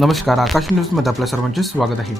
नमस्कार आकाश न्यूजमध्ये आपल्या सर्वांचे स्वागत आहे.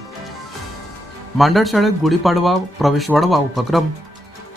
मांडळ शाळेत गुढीपाडवा प्रवेश वाढवा उपक्रम.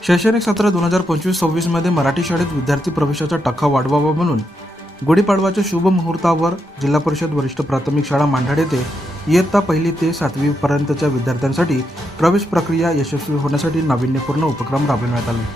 शैक्षणिक सत्र दोन हजार पंचवीस सव्वीसमध्ये मराठी शाळेत विद्यार्थी प्रवेशाचा टक्का वाढवावा म्हणून गुढीपाडवाच्या शुभ मुहूर्तावर जिल्हा परिषद वरिष्ठ प्राथमिक शाळा मांडळ येथे इयत्ता पहिली ते सातवीपर्यंतच्या विद्यार्थ्यांसाठी प्रवेश प्रक्रिया यशस्वी होण्यासाठी नाविन्यपूर्ण उपक्रम राबविण्यात आले.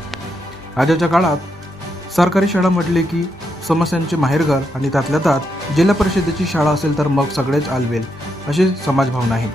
आजच्या काळात सरकारी शाळा म्हटले की समस्यांचे माहेरघर आणि त्यातल्या त्यात जिल्हा परिषदेची शाळा असेल तर मग सगळेच आलवेल अशी समाजभावना आहे.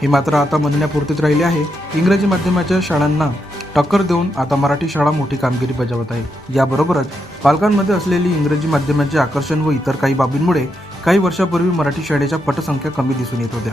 ही मात्र आता म्हणण्यापुरतीच राहिली आहे. इंग्रजी माध्यमाच्या शाळांना टक्कर देऊन आता मराठी शाळा मोठी कामगिरी बजावत आहे. याबरोबरच पालकांमध्ये असलेली इंग्रजी माध्यमाचे आकर्षण व इतर काही बाबींमुळे काही वर्षापूर्वी मराठी शाळेच्या पटसंख्या कमी दिसून येत होत्या.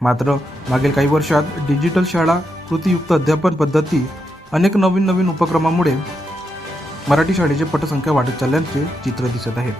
मात्र मागील काही वर्षात डिजिटल शाळा कृतीयुक्त अध्यापन पद्धती अनेक नवीन नवीन उपक्रमामुळे मराठी शाळेची पटसंख्या वाढत चालल्याचे चित्र दिसत आहे.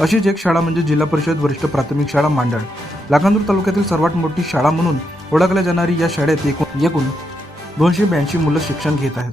अशीच एक शाळा म्हणजे जिल्हा परिषद वरिष्ठ प्राथमिक शाळा मांडळ. लाखांदूर तालुक्यातील सर्वात मोठी शाळा म्हणून ओळखल्या जाणारी या शाळेत एकूण एकूण दोनशे ब्याऐंशी मुलं शिक्षण घेत आहेत.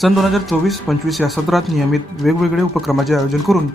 सन दोन हजार चोवीस पंचवीस या सत्रात नियमित वेगवेगळे उपक्रमाचे आयोजन करून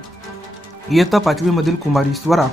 इयत्ता पाचवीमधील कुमारी स्वरा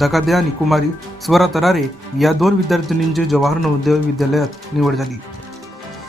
दकादे आणि कुमारी स्वरा तरारे या दोन विद्यार्थिनींची जवाहर नवोदय विद्यालयात निवड झाली.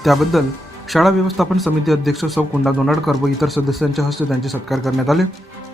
त्याबद्दल शाळा व्यवस्थापन समिती अध्यक्ष सौ कुंडा दोनाडकर व इतर सदस्यांच्या हस्ते त्यांचे सत्कार करण्यात आले.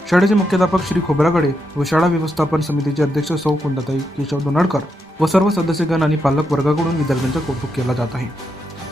शाळेचे मुख्याध्यापक श्री खोबरागडे व शाळा व्यवस्थापन समितीचे अध्यक्ष सौ कुंडाताई केशव दोनाडकर व सर्व सदस्यगण आणि पालक वर्गाकडून विद्यार्थ्यांचा कौतुक केला जात आहे.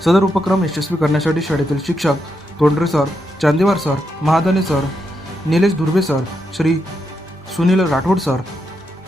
सदर उपक्रम यशस्वी करण्यासाठी शाळेतील शिक्षक Tondare sir Chandewar sir Mahadane sir Nilesh Dhurve sir Shri Sunil Rathod sir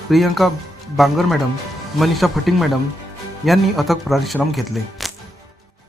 Priyanka Bangar madam Manisha Phating madam यांनी अथक परिश्रम घेतले.